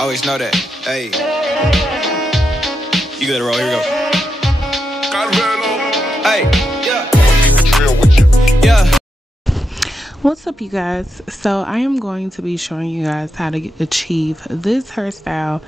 Always know that. Hey. You good, roll. Here we go. Hey. What's up, you guys? So, I am going to be showing you guys how to achieve this hairstyle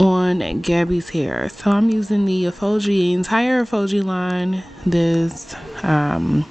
on Gabby's hair. So, I'm using the Efogee, entire Efogee line. This um,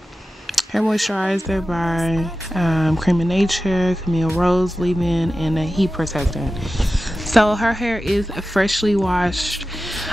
hair moisturizer by um, Cream of Nature, Camille Rose leave-in, and a heat protectant. So her hair is freshly washed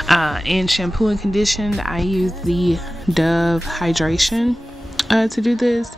uh, and shampoo and conditioned. I use the Dove Hydration uh, to do this.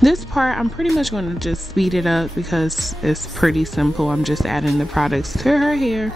This part, I'm pretty much going to just speed it up because it's pretty simple. I'm just adding the products to her hair.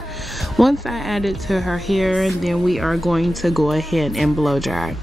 Once I add it to her hair, then we are going to go ahead and blow dry.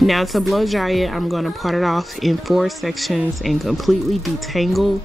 Now to blow dry it, I'm going to part it off in four sections and completely detangle.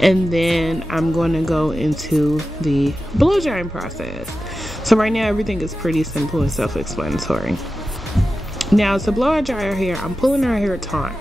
And then I'm going to go into the blow drying process. So right now, everything is pretty simple and self-explanatory. Now to blow dry her hair, I'm pulling her hair taut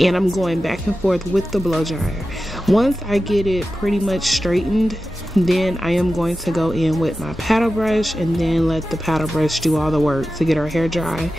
and I'm going back and forth with the blow dryer. Once I get it pretty much straightened, then I am going to go in with my paddle brush and then let the paddle brush do all the work to get our hair dry.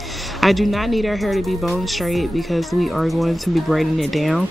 I do not need our hair to be bone straight because we are going to be braiding it down.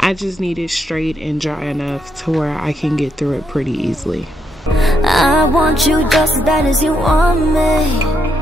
I just need it straight and dry enough to where I can get through it pretty easily. I want you just as bad as you want me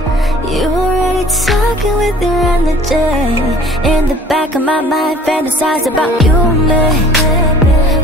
you already talking with your energy In the back of my mind, fantasize about you and me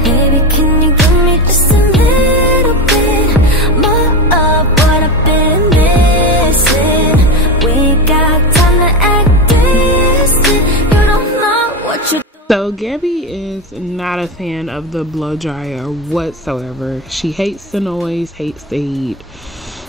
Baby, can you give me just a little bit More of what I've been missing We got time to act distant You don't know what you so Gabby is not a fan of the blow dryer whatsoever. She hates the noise, hates the heat.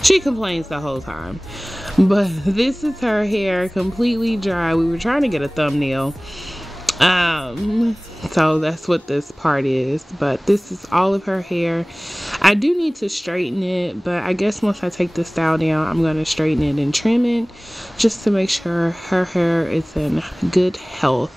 She complains the whole time. But this is her hair completely dry. We were trying to get a thumbnail. Um, so that's what this part is. But this is all of her hair. I do need to straighten it, but I guess once I take the style down, I'm going to straighten it and trim it just to make sure her hair is in good health.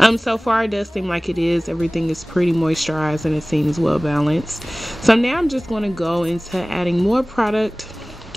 Um, so far it does seem like it is. Everything is pretty moisturized and it seems well balanced. So now I'm just going to go into adding more product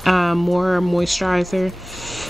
um, more moisturizer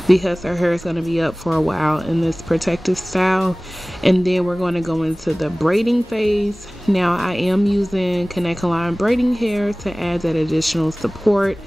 because her hair is going to be up for a while in this protective style. And then we're going to go into the braiding phase. Now I am using Kanekalon braiding hair to add that additional support.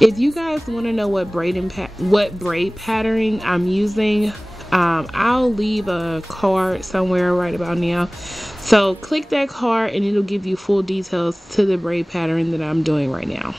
If you guys want to know what braiding what braid patterning I'm using um, I'll leave a card somewhere right about now. So click that card and it'll give you full details to the braid pattern that I'm doing right now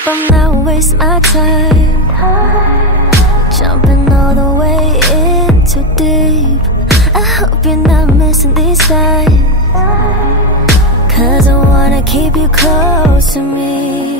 hope I'm not wasting my time. Jumping all the way in too deep. I hope you're not missing these signs. Cause I wanna keep you close to me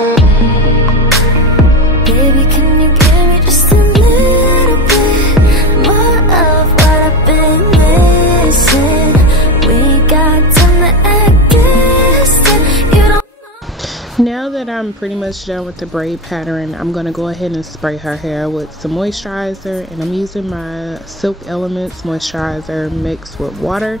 that I'm pretty much done with the braid pattern, I'm going to go ahead and spray her hair with some moisturizer. And I'm using my Silk Elements moisturizer mixed with water.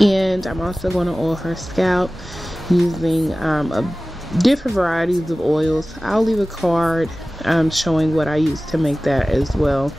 And I'm also going to oil her scalp using um, a, different varieties of oils. I'll leave a card um, showing what I use to make that as well.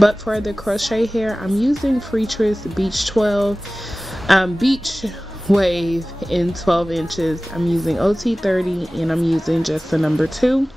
But for the crochet hair, I'm using Freetress Beach 12. Um, Beach wave in 12 inches. I'm using ot 30 and i'm using just the number two.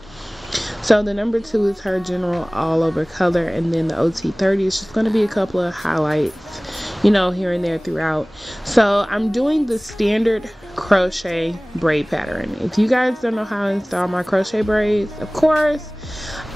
So the number two is her general all over color and then the ot 30 is just going to be a couple of highlights you know, here and there throughout. So I'm doing the standard crochet braid pattern. If you guys don't know how to install my crochet braids, of course,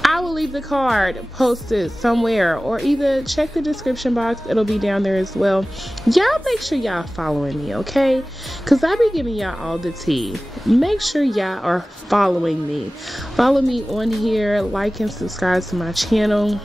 I will leave the card posted somewhere or either check the description box. It'll be down there as well. Y'all make sure y'all following me, okay? Because I be giving y'all all the tea. Make sure y'all are following me. Follow me on here, like and subscribe to my channel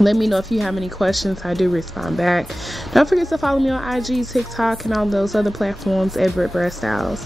let me know if you have any questions. I do respond back. Don't forget to follow me on ig tiktok and all those other platforms at Britt Brat Styles.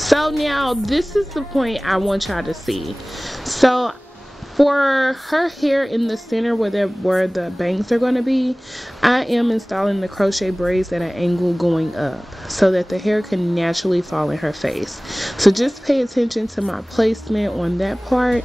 So now this is the point i want y'all to see. So for her hair in the center where the where the bangs are going to be i am installing the crochet braids at an angle going up so that the hair can naturally fall in her face. So just pay attention to my placement on that part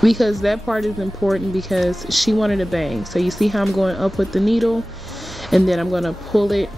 because that part is important because she wanted a bang. So you see how I'm going up with the needle and then I'm going to pull it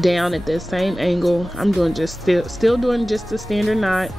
down at that same angle. I'm doing just still still doing just a standard knot.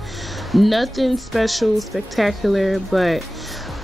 Nothing special spectacular but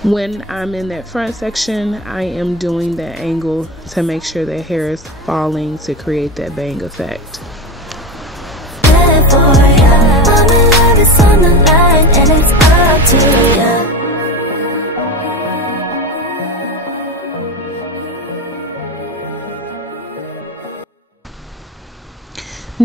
when I'm in that front section I am doing that angle to make sure the hair is falling to create that bang effect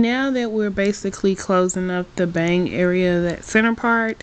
now that we're basically closing up the bang area that center part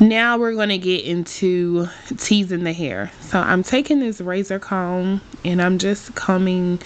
now we're going to get into teasing the hair so i'm taking this razor comb and i'm just combing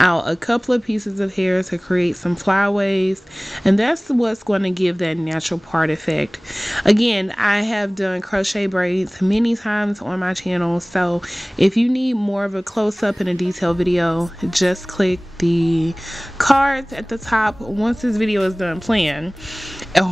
out a couple of pieces of hair to create some flyaways. And that's what's going to give that natural part effect. Again i have done crochet braids many times on my channel. So if you need more of a close-up and a detailed video just click the cards at the top once this video is done playing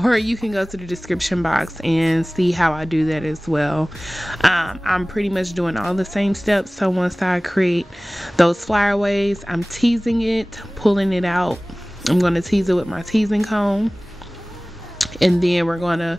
or you can go to the description box and see how I do that as well. Um, I'm pretty much doing all the same steps. So once I create those flyaways, I'm teasing it, pulling it out. I'm going to tease it with my teasing comb. And then we're going to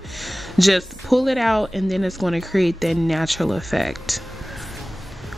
just pull it out and then it's going to create that natural effect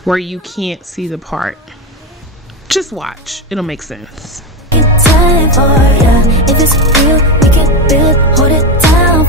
where you can't see the part. Just watch. It'll make sense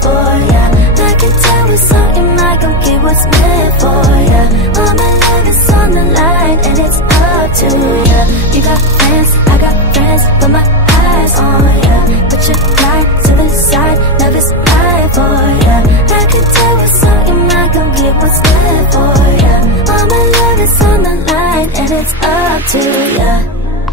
for ya. I can tell with something I don't get what's meant for ya. All my love is on the line and it's up to ya. You got fans, I got friends, but my eyes on ya. Put your pride to the side, love is right for ya. I can tell with something I don't get what's meant for ya. All my love is on the line and it's up to ya.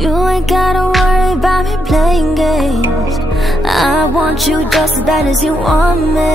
You ain't gotta worry about me playing games want you just as bad as you want me.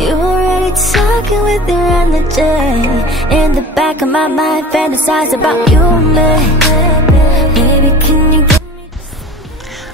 You already talking with your energy. In the back of my mind fantasize about you and me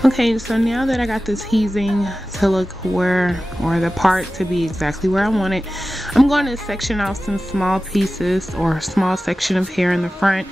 Okay, so now that I got this teasing to look where, or the part to be exactly where I want it, I'm going to section off some small pieces or a small section of hair in the front.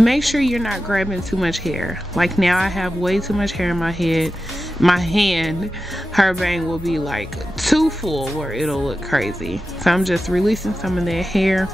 Make sure you're not grabbing too much hair. Like now I have way too much hair in my head, my hand. Her bang will be like too full where it'll look crazy. So I'm just releasing some of that hair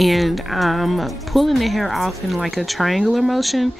and I'm pulling the hair off in like a triangular motion.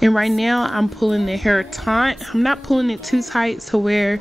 And right now I'm pulling the hair taut. I'm not pulling it too tight to where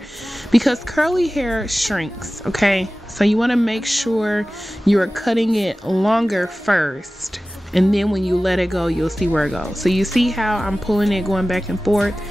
because curly hair shrinks okay? So you want to make sure you are cutting it longer first. And then when you let it go you'll see where it goes. So you see how I'm pulling it going back and forth?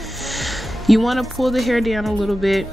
You want to pull the hair down a little bit.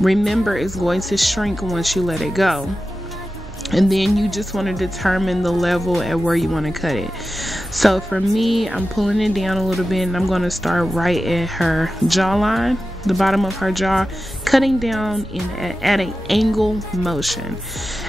Remember it's going to shrink once you let it go and then you just want to determine the level at where you want to cut it. So for me I'm pulling it down a little bit and I'm going to start right at her jawline the bottom of her jaw cutting down in at an angle motion.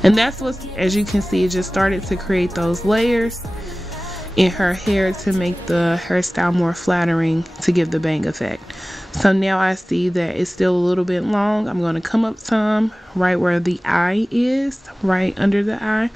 And that's what as you can see it just started to create those layers in her hair to make the hairstyle more flattering to give the bang effect so now I see that it's still a little bit long. I'm going to come up some right where the eye is, right under the eye,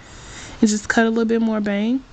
and just cut a little bit more bang.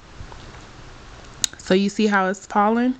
So you see how it's falling?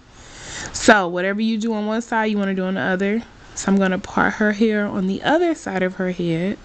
So whatever you do on one side, you want to do on the other. So I'm going to part her hair on the other side of her head.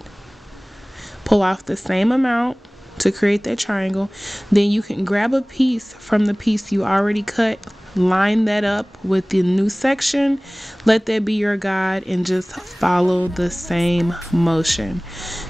Pull off the same amount to create that triangle. Then you can grab a piece from the piece you already cut line that up with the new section let that be your guide and just follow the same motion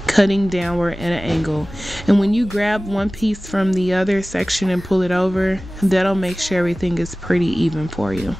cutting downward at an angle and when you grab one piece from the other section and pull it over that'll make sure everything is pretty even for you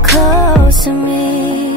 close to me,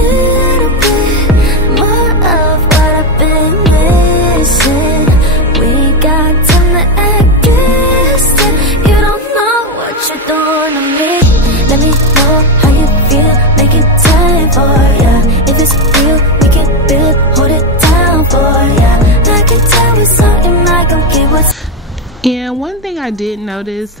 And one thing I did notice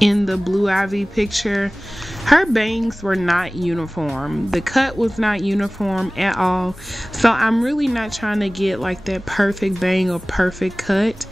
in the Blue Ivy picture, her bangs were not uniform. The cut was not uniform at all. So I'm really not trying to get like that perfect bang or perfect cut.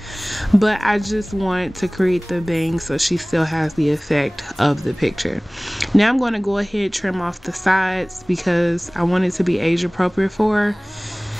But I just want to create the bang so she still has the effect of the picture. Now I'm going to go ahead trim off the sides because I want it to be age appropriate for her.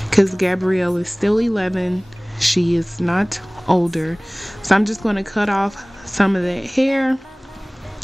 Because Gabrielle is still 11. She is not older. So I'm just going to cut off some of that hair.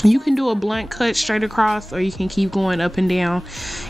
You can do a blunt cut straight across or you can keep going up and down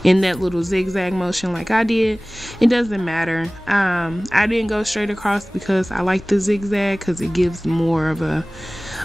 in that little zigzag motion like I did. It doesn't matter. Um, I didn't go straight across because I like the zigzag because it gives more of a,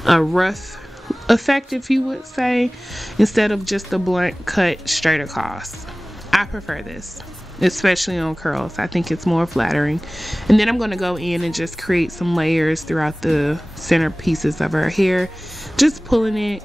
a rough effect if you would say instead of just a blunt cut straight across. I prefer this especially on curls. I think it's more flattering. And then I'm going to go in and just create some layers throughout the center pieces of her hair. Just pulling it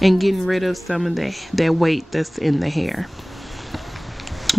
and getting rid of some of the, that weight that's in the hair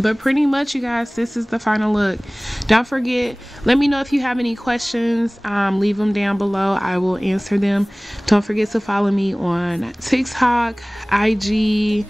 but pretty much you guys this is the final look. Don't forget let me know if you have any questions. Um, leave them down below. I will answer them. Don't forget to follow me on tiktok ig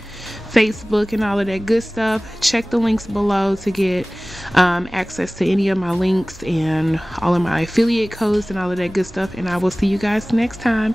facebook and all of that good stuff. Check the links below to get um, access to any of my links and all of my affiliate codes and all of that good stuff. And i will see you guys next time.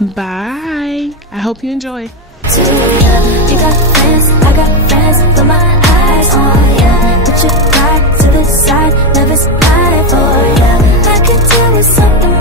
Bye. I hope you enjoy to ya You got I got Put my eyes on ya Put your pride to the side Love is for ya I could with something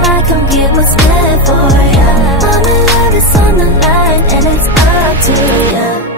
get what's meant for ya love, on the line And it's up to ya